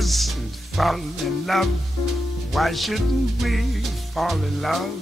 and fall in love. Why shouldn't we fall in love?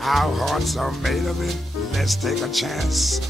Our hearts are made of it. Let's take a chance.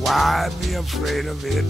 Why be afraid of it?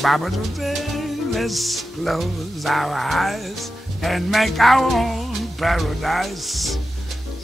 Baba today, let's close our eyes and make our own paradise.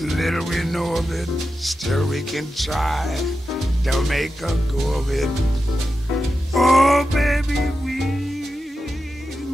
Little we know of it, still we can try to make a go of it.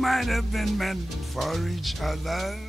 Might have been meant for each other.